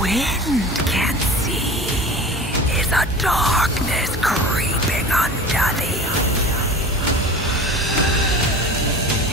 wind can see is a darkness creeping under thee.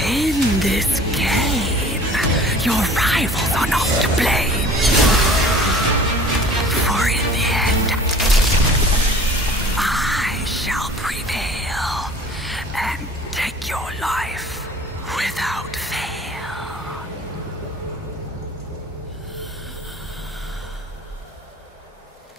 In this game, your rivals are not to blame. For in the end, I shall prevail and take your life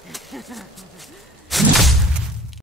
Ha ha ha ha.